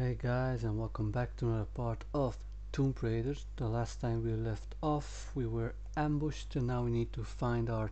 Hey guys and welcome back to another part of Tomb Raider. The last time we left off we were ambushed and now we need to find our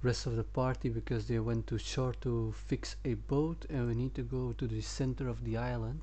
rest of the party because they went to shore to fix a boat and we need to go to the center of the island.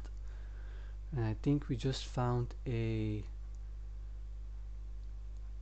And I think we just found a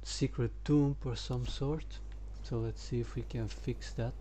secret tomb or some sort. So let's see if we can fix that.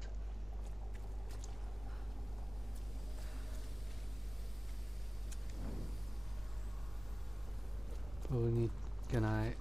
We need, can I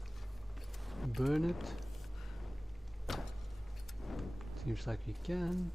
burn it? Seems like we can.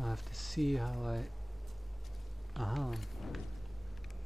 I have to see how I, aha,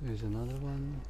there's another one.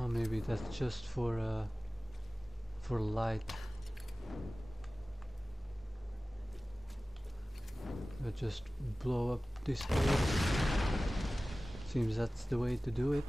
Oh, maybe that's just for uh, for light. But just blow up this place. Seems that's the way to do it.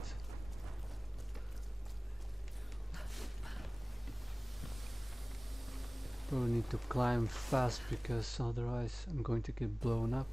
Probably need to climb fast because otherwise I'm going to get blown up.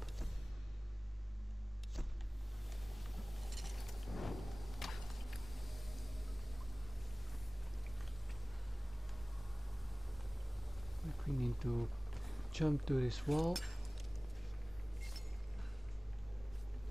Like we need to jump to this wall.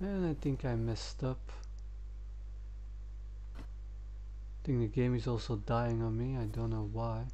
And I think I messed up. I think the game is also dying on me, I don't know why.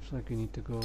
Looks like we need to go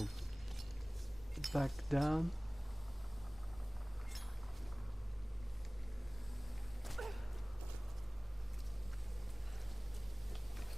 back down.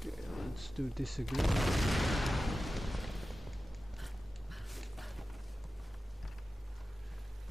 Okay, this again.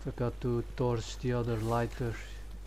Forgot to torch the other lighter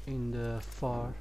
in the far.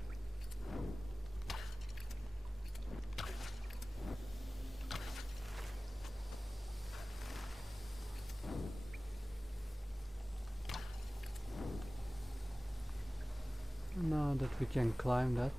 Now that we can climb that,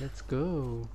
let's go.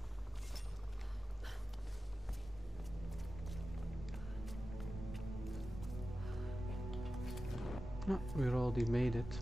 Oh, we already made it.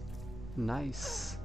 Nice.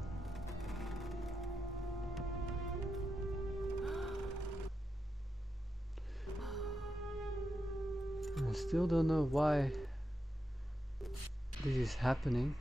I still don't know why this is happening.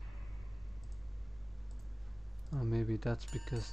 Oh, maybe that's because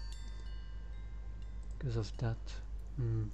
because of that. Hmm.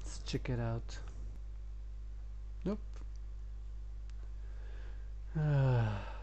Let's check it out. Nope. Ah.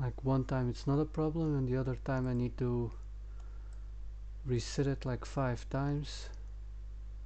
Like one time it's not a problem and the other time I need to reset it like five times.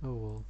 Oh well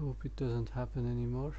Hope it doesn't happen anymore.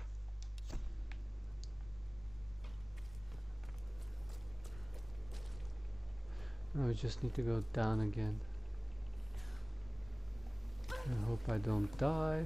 I just need to go down again. I hope I don't die.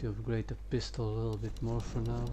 To upgrade the pistol a little bit more for now.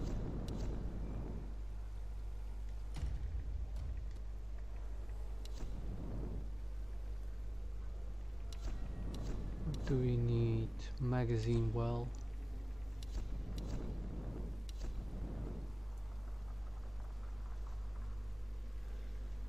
Do we need? Magazine well.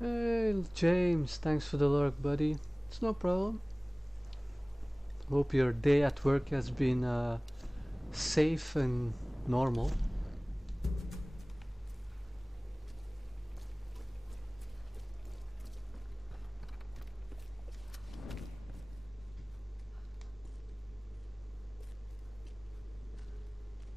Hey, James, thanks for the lurk, buddy. It's no problem. Hope your day at work has been uh, safe and normal.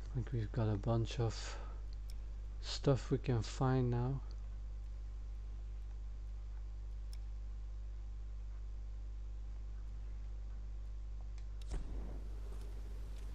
I think we've got a bunch of stuff we can find now.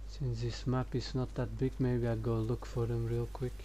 Since this map is not that big, maybe I'll go look for them real quick.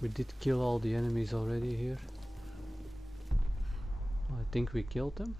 We did kill all the enemies already here. I think we killed them.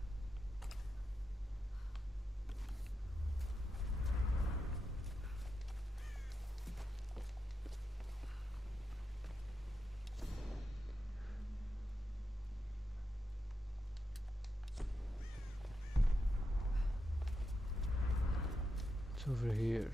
over here?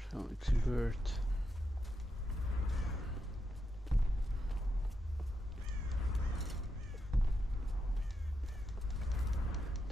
Bird.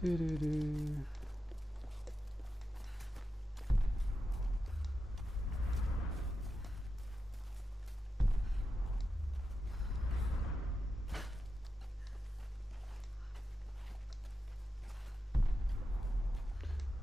Doo -doo -doo.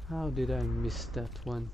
How did I miss that one?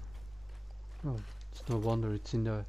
Oh, it's no wonder it's in the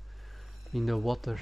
in the water.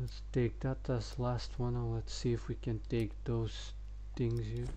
Let's take that as last one and let's see if we can take those things here.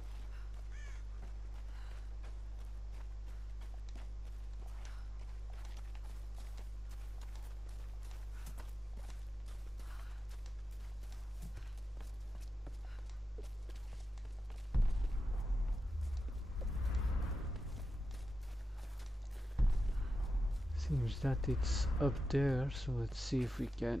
Seems that it's up there, so let's see if we can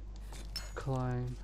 climb.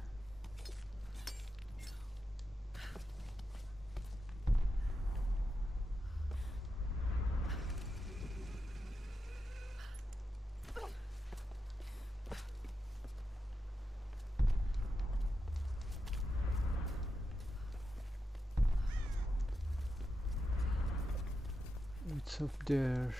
It's up there.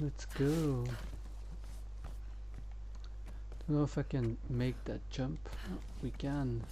Let's go. Don't know if I can make that jump. We can.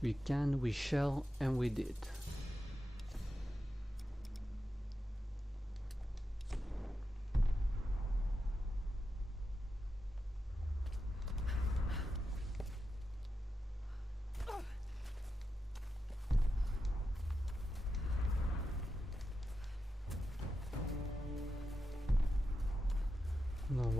We can, we shall, and we did.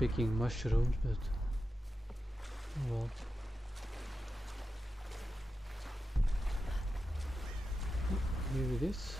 Picking mushrooms, but oh well. Maybe this,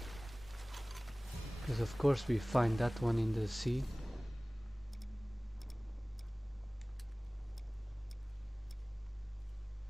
because of course we find that one in the sea.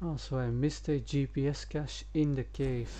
Oh, also, I missed a GPS cache in the cave.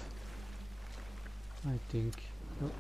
I think. Oh.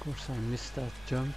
Course I missed that jump.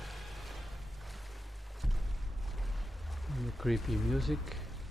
And the creepy music.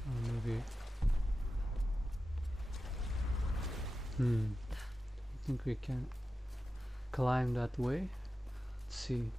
Or maybe... Hmm. I think we can climb that way. Let's see.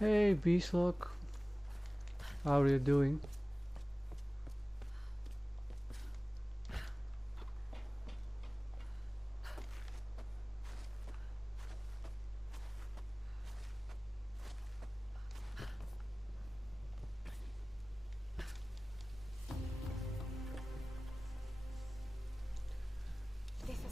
Hey Beastlock. How are you doing?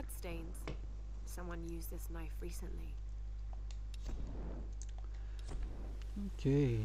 Bloodstains. Someone used this knife recently. Okay.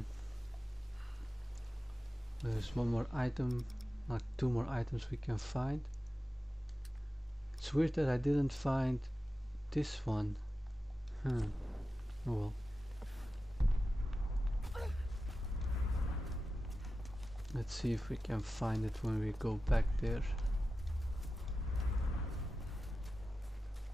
There's one more item, like two more items we can find. It's weird that I didn't find this one. Hmm. Oh well. Let's see if we can find it when we go back there.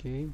Okay.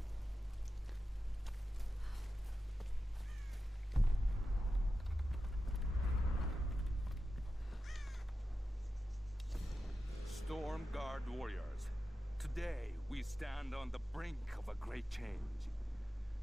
Storm Guard warriors, today we stand on the brink of a great change.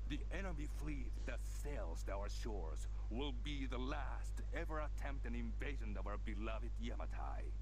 The enemy fleet that sails our shores will be the last to ever attempt an invasion of our beloved Yamatai.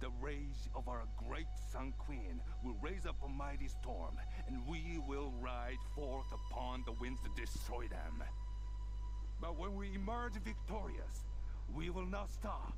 The rage of our great Sun Queen will raise up a mighty storm, and we will ride forth upon the winds to destroy them. But when we emerge victorious, we will not stop.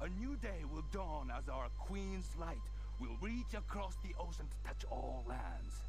A new day will dawn as our Queen's light will reach across the ocean to touch all lands.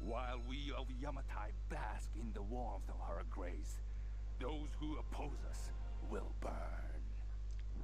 While we of Yamatai bask in the warmth of her grace, those who oppose us will burn.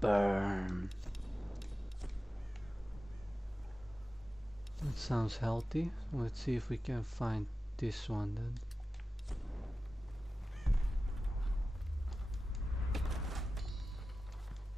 Burn. That sounds healthy. Let's see if we can find this one then.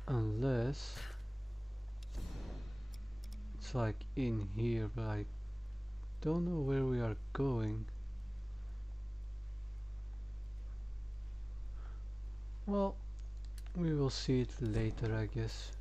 Unless it's like in here, but I don't know where we are going. Well, we will see it later, I guess.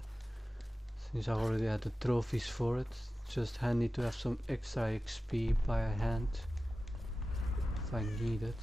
Since I already had the trophies for it, just handy to have some extra XP by hand if I need it.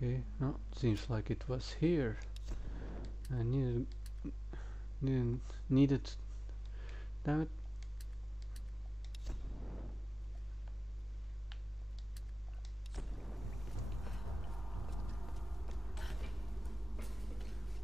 Okay, no, seems like it was here. I needed, needed, needed, damn it.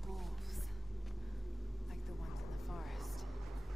Wolves. Like the ones in the forest.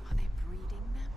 Are they breeding them?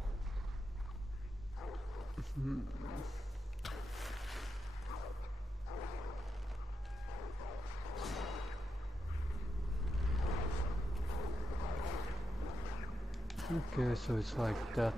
Okay, so it's like that.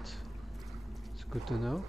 It's good to know.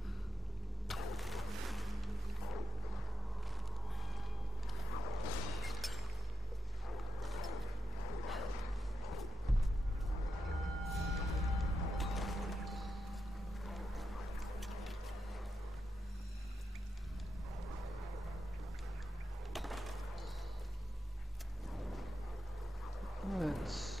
Let's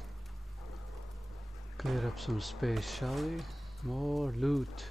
clear up some space, shall we? More loot.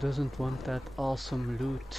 Doesn't want that awesome loot.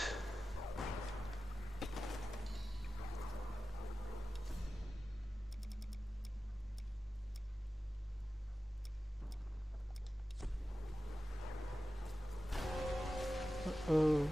Uh-oh.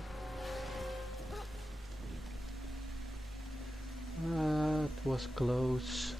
That was close.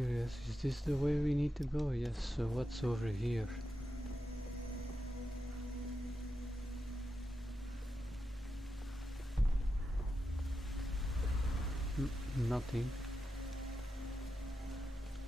Curious, is this the way we need to go? Yes, so what's over here? N nothing.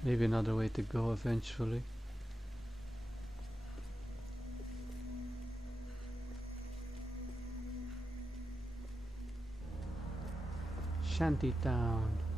Maybe another way to go eventually. Shantytown. Well,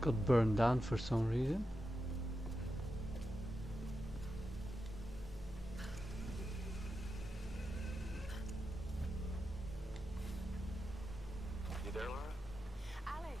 got burned down for some reason. You there, Lara? Alex,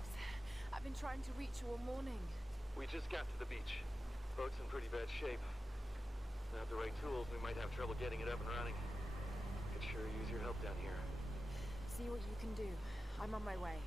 I've been trying to reach you all morning. We just got to the beach. Boat's in pretty bad shape. Without the right tools, we might have trouble getting it up and running. Could sure use your help down here. See what you can do. I'm on my way.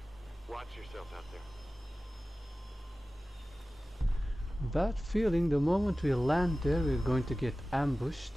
Watch yourself out there. Bad feeling the moment we land there we're going to get ambushed.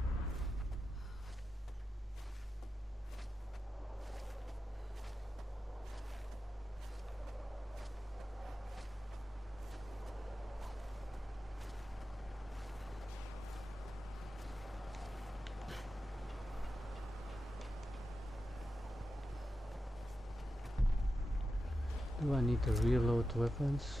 Need to reload weapons?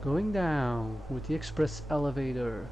Going down with the express elevator.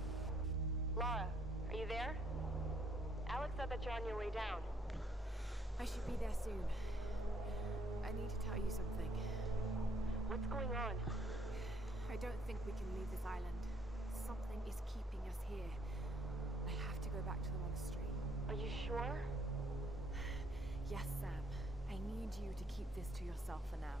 I need you to keep this to yourself for now.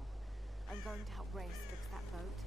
I'm going to help Reyes fix that boat,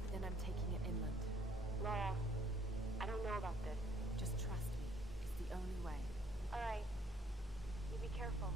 but then I'm taking it inland. Lara, I don't know about this. Just trust me. It's the only way. Alright. You be careful.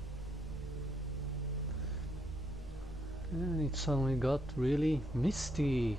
And it suddenly got really misty.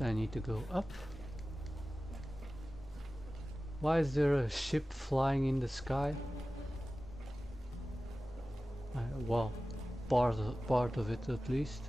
I need to go up. Why is there a ship flying in the sky? Uh, well, part of, part of it at least.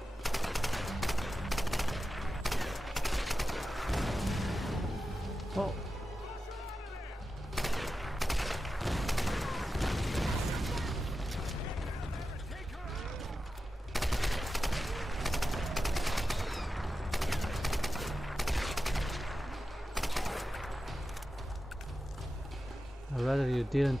You didn't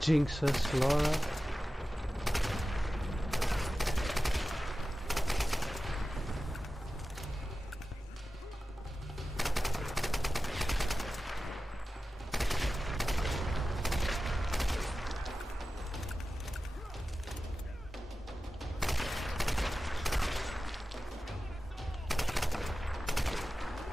jinx us, Lara.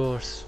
Course.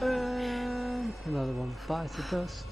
And another one bites the dust.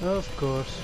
Of course.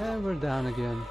And we're down again.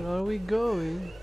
Where are we going?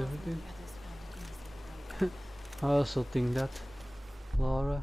Everything. I also think that, Lara.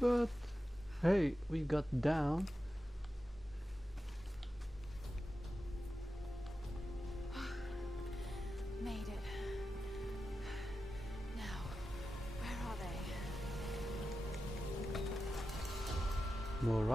But hey, we got down.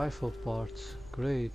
Rifle parts. Great.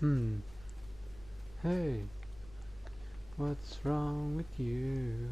Hmm. Hey. What's wrong with you?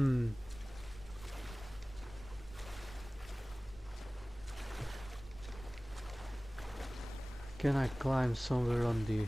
Hmm. Can I climb somewhere on the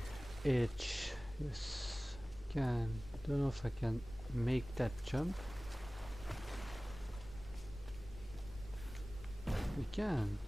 edge? Yes, can. Don't know if I can make that jump. We can.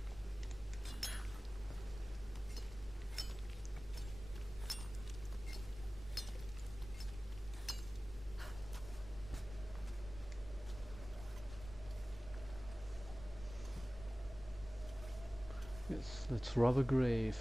Yes, let's rob a grave.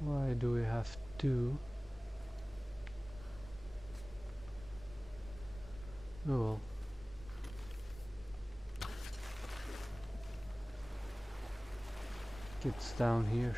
Why do we have two? Oh well. Gets down here.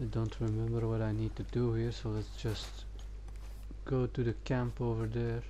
I don't remember what I need to do here, so let's just go to the camp over there.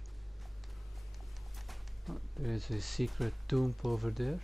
Oh, there is a secret tomb over there.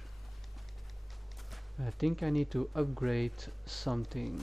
I think I need to upgrade something.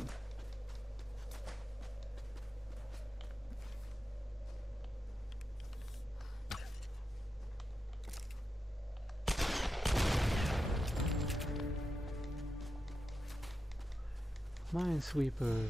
Minesweeper.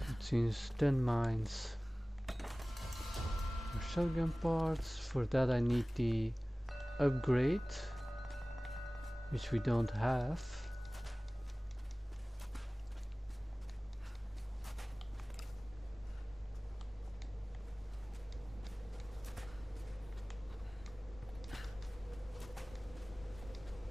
It seems 10 mines. For shotgun parts, for that I need the upgrade, which we don't have.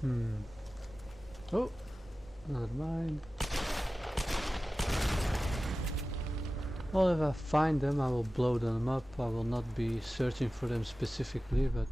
Hmm. Oh, another mine. Well, if I find them, I will blow them up. I will not be searching for them specifically, but...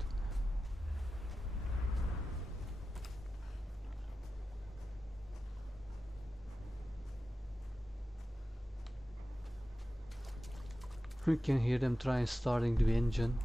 We can hear them trying starting the engine.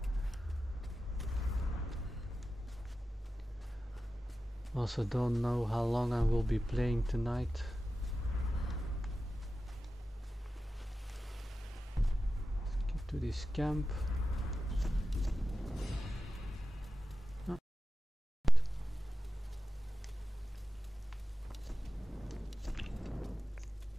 Also don't know how long I will be playing tonight. Let's get to this camp.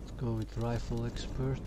Let's go with rifle expert.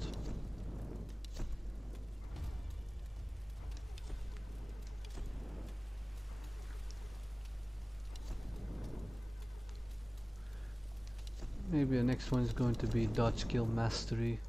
Maybe the next one is going to be dodge skill mastery.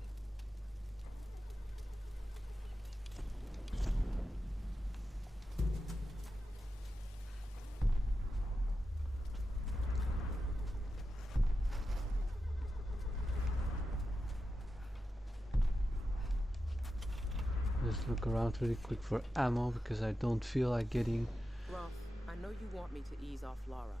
Just look around really quick for ammo because I don't feel like getting Roth, I know you want me to ease off Lara,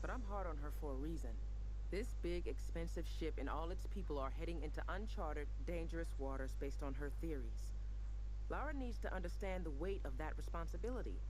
but I'm hard on her for a reason. This big, expensive ship and all its people are heading into uncharted, dangerous waters based on her theories. Lara needs to understand the weight of that responsibility.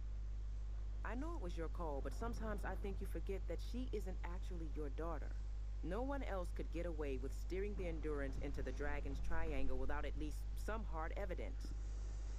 I know it was your call, but sometimes I think you forget that she isn't actually your daughter. No one else could get away with steering the Endurance into the Dragon's Triangle without at least some hard evidence.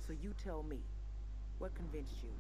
So you tell me, what convinced you?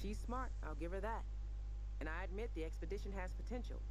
She's smart, I'll give her that. And I admit the expedition has potential.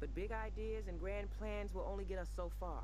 But big ideas and grand plans will only get us so far.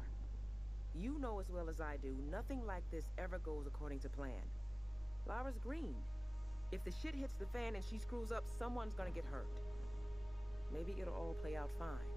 You know as well as I do, nothing like this ever goes according to plan. Lara's green. If the shit hits the fan and she screws up, someone's gonna get hurt. Maybe it'll all play out fine.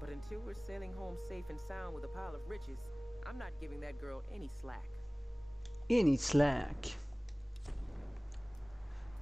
But until we're sailing home safe and sound with a pile of riches, I'm not giving that girl any slack. any slack.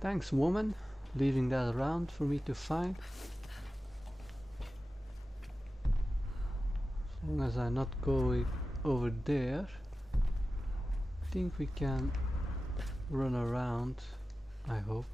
Thanks woman, leaving that around for me to find. Long as I'm not going over there, I think we can run around, I hope.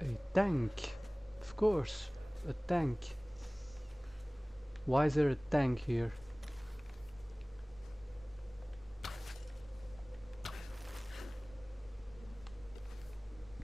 A tank, of course, a tank. Why is there a tank here?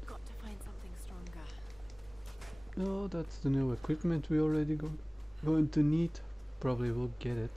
Got to find something stronger. Oh, that's the new equipment we already go going to need. Probably will get it.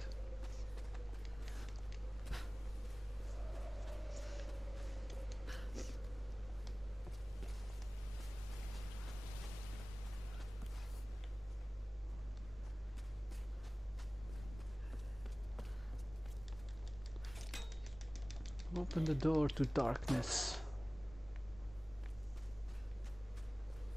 Open the door to darkness.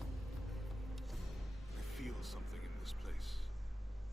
I feel something in this place.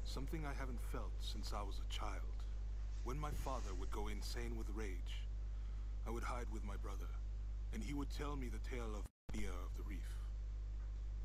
Something I haven't felt since I was a child. When my father would go insane with rage, I would hide with my brother, and he would tell me the tale of Pania of the Reef.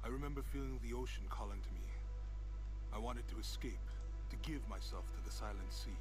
I remember feeling the ocean calling to me. I wanted to escape, to give myself to the silent sea.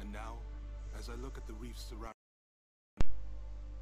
And now, as I look at the reefs surrounding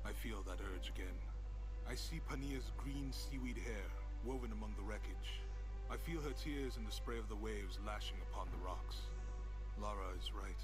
I feel that urge again. I see Pania's green seaweed hair woven among the wreckage. I feel her tears in the spray of the waves lashing upon the rocks. Lara is right.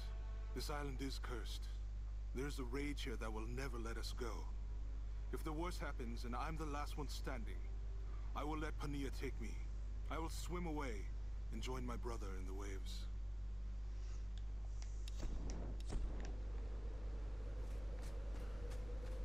This island is cursed. There's a rage here that will never let us go. If the worst happens and I'm the last one standing, I will let Pania take me. I will swim away and join my brother in the waves.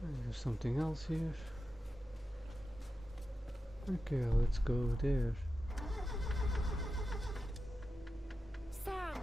There's something else here. Okay, let's go there. Sam,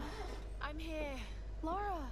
I'm here. Lara.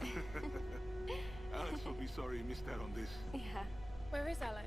Alex will be sorry he missed out on this. Yeah. Where is Alex?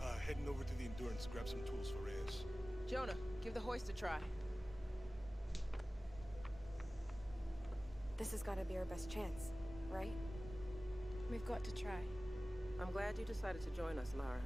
Uh, heading over to the Endurance, grab some tools for Reyes. Jonah, give the hoist a try. This has got to be our best chance, right? We've got to try. I'm glad you decided to join us, Lara.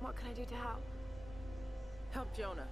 What can I do to help? Help Jonah.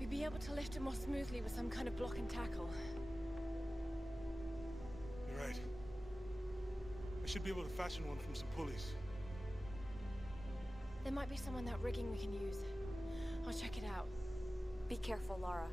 We'd be able to lift him more smoothly with some kind of block and tackle. Should be able to fashion one from some pulleys. There might be some on that rigging we can use. I'll check it out. Be careful, Lara.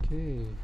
Okay. I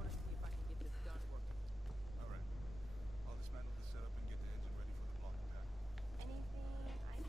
want to see if I can get this gun working. Alright. I'll dismantle the setup and get the engine ready for the block and tackle. Anything I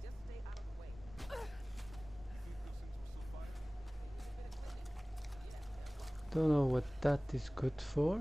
Just stay out of the way. You think those things will still fire? Don't know what that is good for.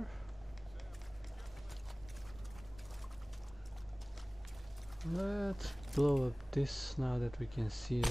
Let's blow up this now that we can see it.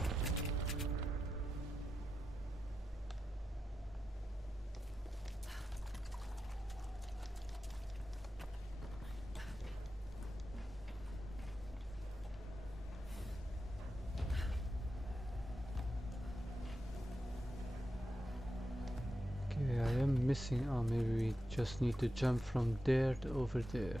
Okay, I am Oh, maybe we just need to jump from there to over there.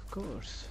Of course.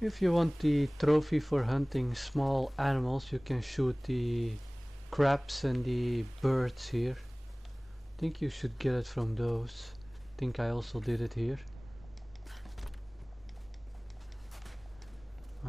If you want the trophy for hunting small animals, you can shoot the crabs and the birds here. I think you should get it from those. I think I also did it here.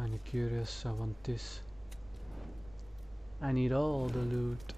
I'm curious, I want this. I need all the loot.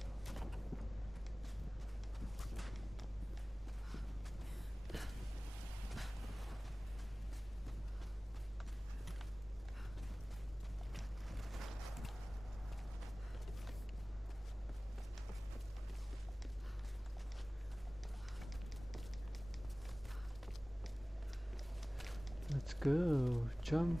Let's go, jump.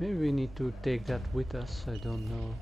Maybe we need to take that with us, I don't know.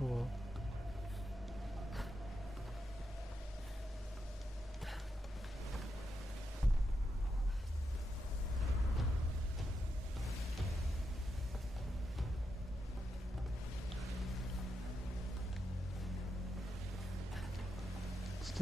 Oh well.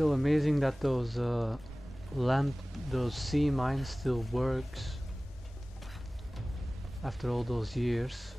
Still amazing that those uh, land, those sea mines still works after all those years.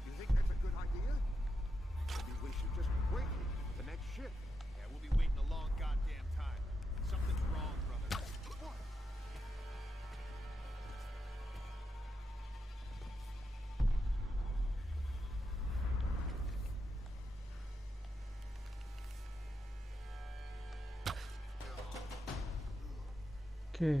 Okay.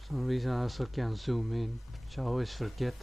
For some reason I also can't zoom in, which I always forget.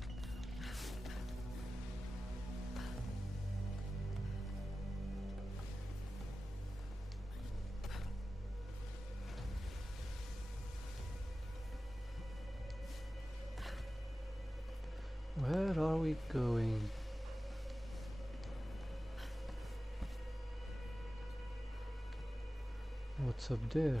What's up there?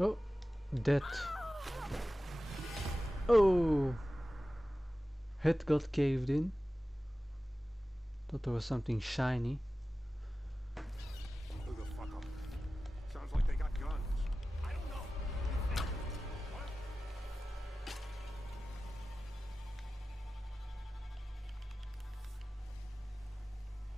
Oh, dead. Oh, head got caved in. Thought there was something shiny.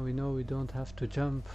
Now we know we don't have to jump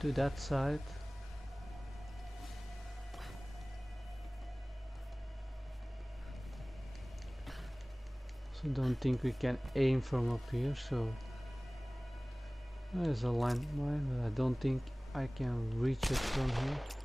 to that side. So don't think we can aim from up here, so there's a landmine, but I don't think I can reach it from here.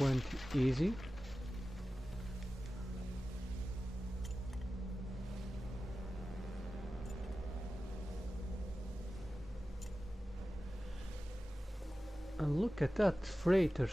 Went easy. And look at that freighter,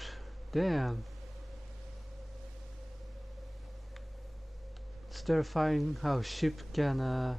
damn. It's terrifying how ship can uh,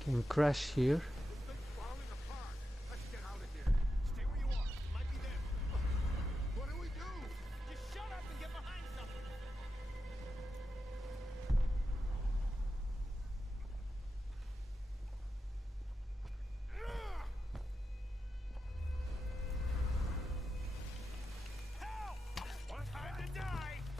can crash here.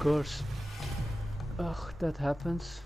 Course. Ugh, that happens.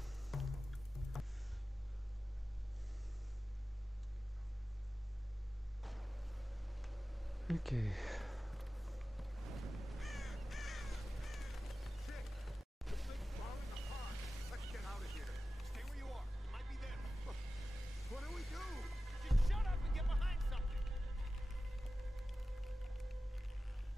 Okay.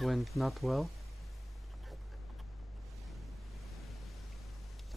went not well.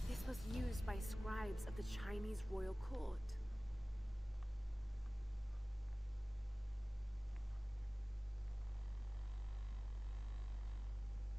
This was used by scribes of the Chinese royal court.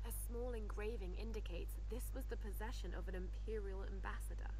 A small engraving indicates this was the possession of an imperial ambassador.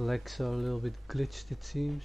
Legs are a little bit glitched it seems.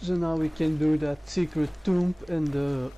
So now we can do that secret tomb in the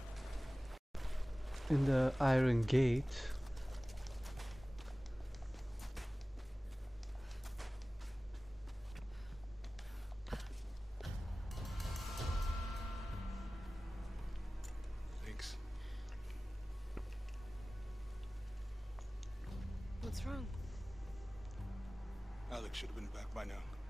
in the iron gate.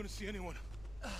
Going to see anyone.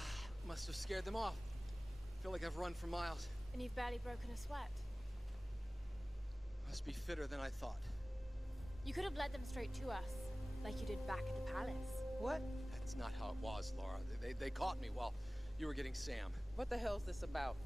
Must have scared them off. Feel like I've run for miles. And you've barely broken a sweat. Must be fitter than I thought. You could have led them straight to us, like you did back at the palace. What? That's not how it was, Lara. They, they, they caught me while you were getting Sam. What the hell's this about?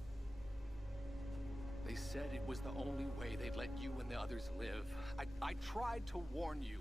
They said it was the only way they'd let you and the others live. I, I tried to warn you.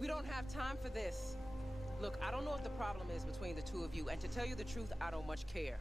We don't have time for this. Look, I don't know what the problem is between the two of you, and to tell you the truth, I don't much care.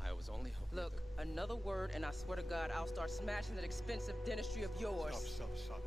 I was only hoping Look, that- another word, and I swear to God, I'll start smashing that expensive dentistry of yours. Stop, stop, stop.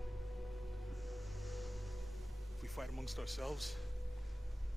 If we fight amongst ourselves,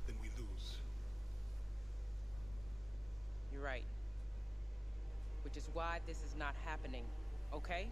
then we lose. You're right. Which is why this is not happening, okay?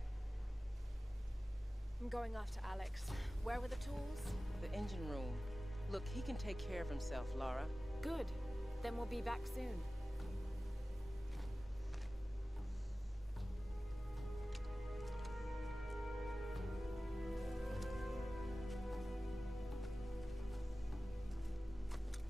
I'm going after Alex. Where were the tools? The engine room. Look, he can take care of himself, Lara. Good. Then we'll be back soon.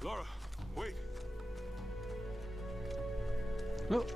Lara, wait. Oh,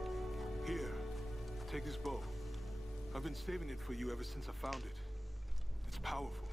Here, take this bow. I've been saving it for you ever since I found it. It's powerful.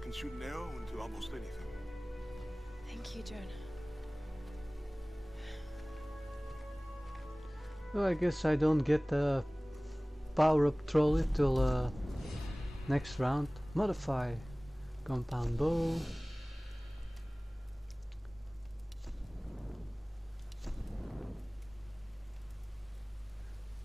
Can shoot an arrow into almost anything. Thank you, Jonah. well, I guess I don't get the power up trolley till uh, next round. Modify compound bow.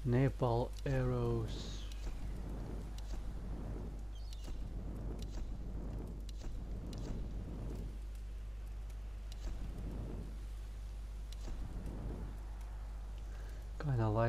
Napalm arrows.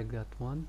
Kinda that one.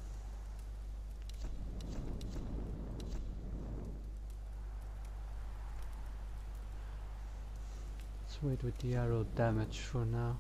Let's wait with the arrow damage for now.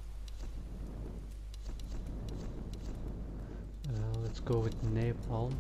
Uh, let's go with napalm.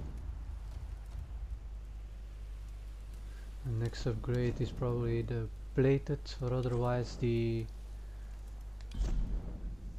The next upgrade is probably the plated or otherwise the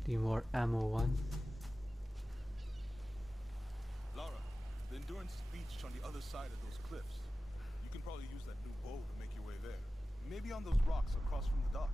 the more ammo one. Lara, the Endurance Beach on the other side of those cliffs. You can probably use that new bow to make your way there. Maybe on those rocks across from the dock.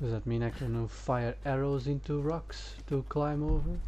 Does that mean I can fire arrows into rocks to climb over?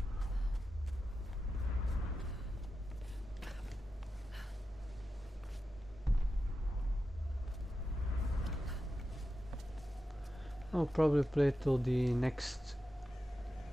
I'll probably play till the next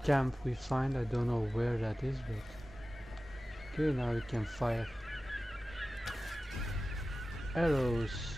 camp we find. I don't know where that is, but okay, now we can fire arrows.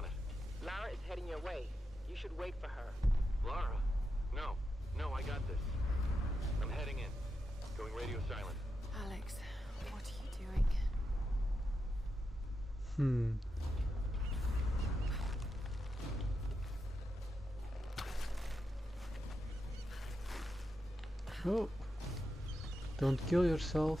Don't kill yourself.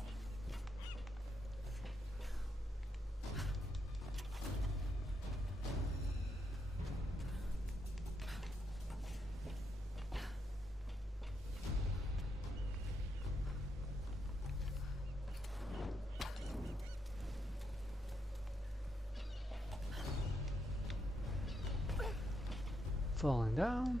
Falling down.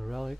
A relic.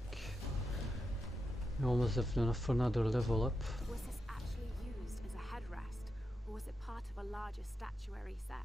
You almost have enough for another level up. Was this actually used as a headrest, or was it part of a larger statuary set?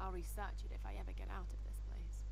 I'll research it if I ever get out of this place.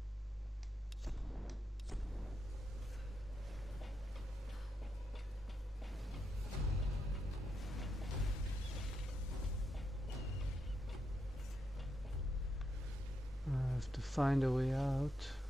I have to find a way out.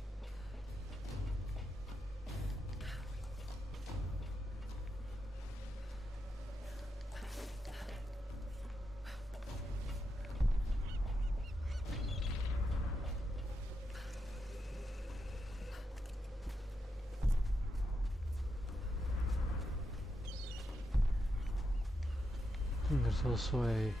And there's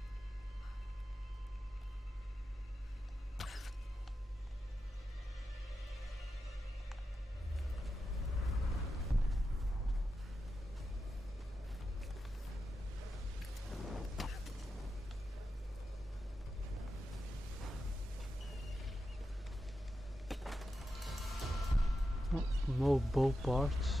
more bow parts.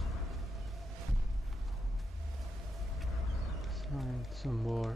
Find some more.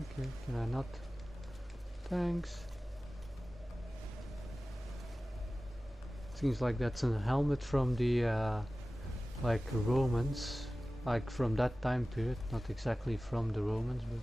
Okay, can I not? Thanks. Seems like that's a helmet from the uh, like Romans, like from that time period, not exactly from the Romans, but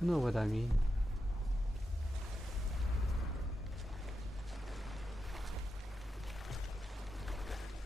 you know what I mean.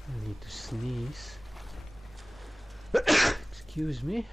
I need to sneeze. Excuse me.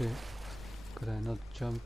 Okay, could I not jump?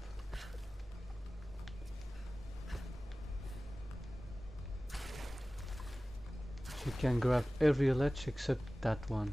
She can grab every ledge except that one.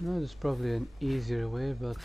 No, there's probably an easier way, but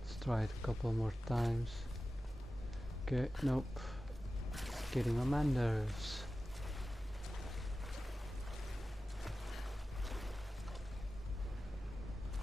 let's try it a couple more times. Okay, nope. Getting my nerves.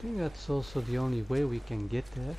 I think that's also the only way we can get there.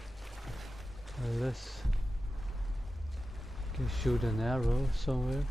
Unless we can shoot an arrow somewhere.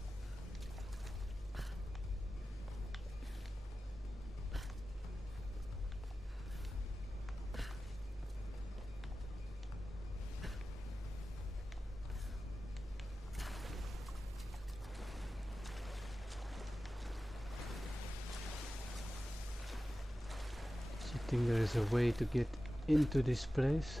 Think there is a way to get into this place.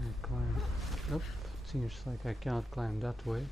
I climb. Seems like I cannot climb that way.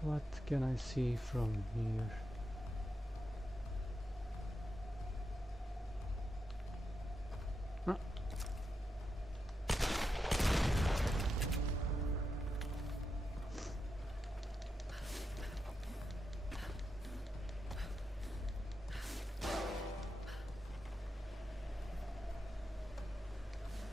What can I see from here?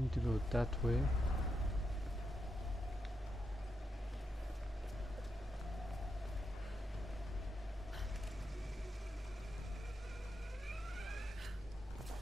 Need to go that way.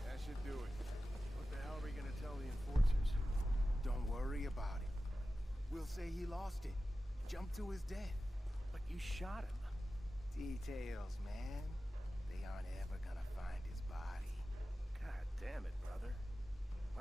That should do it. What the hell are we gonna tell the enforcers? Don't worry about it. We'll say he lost it. Jumped to his death. But you shot him. Details, man. They aren't ever gonna find his body. God damn it, brother.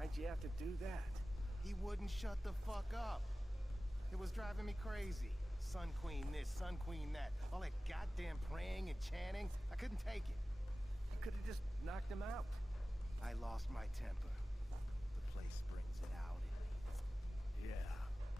Why'd you have to do that? He wouldn't shut the fuck up. It was driving me crazy. Sun Queen this, Sun Queen that. All that goddamn praying and chanting. I couldn't take it. You could have just knocked him out. I lost my temper. The place brings it out in me. Yeah,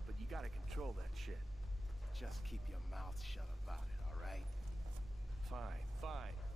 but you gotta control that shit. Just keep your mouth shut about it, alright? Fine, fine.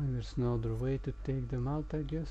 There's no other way to take them out, I guess.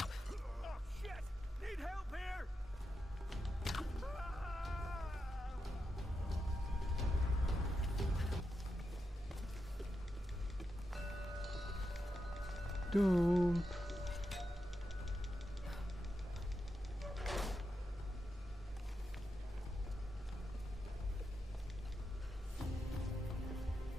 Oh here! Ah! Doom.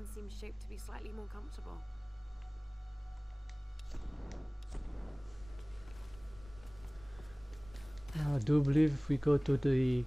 One seems shaped to be slightly more comfortable. I do believe if we go to the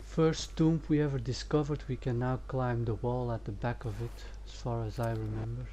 first tomb we ever discovered, we can now climb the wall at the back of it, as far as I remember.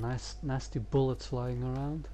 Nice, nasty bullets flying around.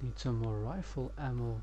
Need some more rifle ammo.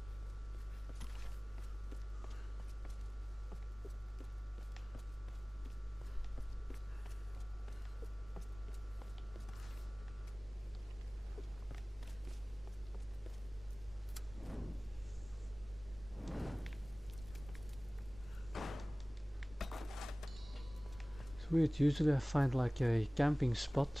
Weird, usually I find like a camping spot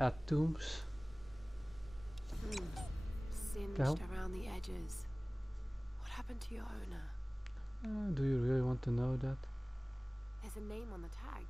at tombs. Hmm. Singed hell? around the edges. What happened to your owner? Uh, do you really want to know that? There's a name on the tag.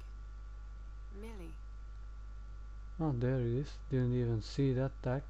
Millie. Oh, there it is. Didn't even see that tag.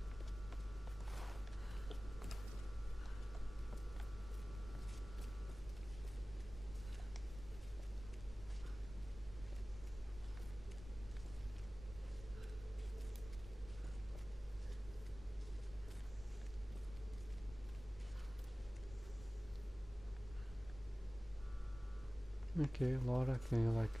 Okay, Lara, can you like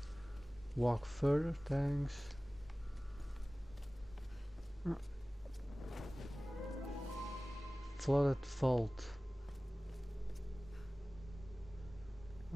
walk further? Thanks. Flooded vault.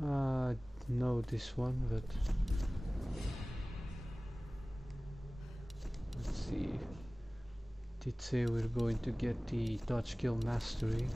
Uh, know this one, but let's see. Did say we're going to get the dodge skill mastery.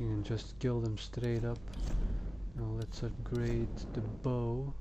Can just kill them straight up. Now let's upgrade the bow.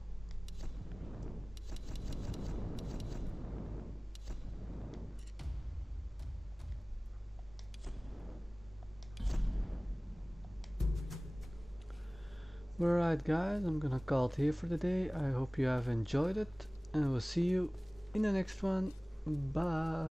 Alright guys, I'm gonna call it here for the day. I hope you have enjoyed it and we'll see you in the next one. Bye.